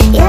Yeah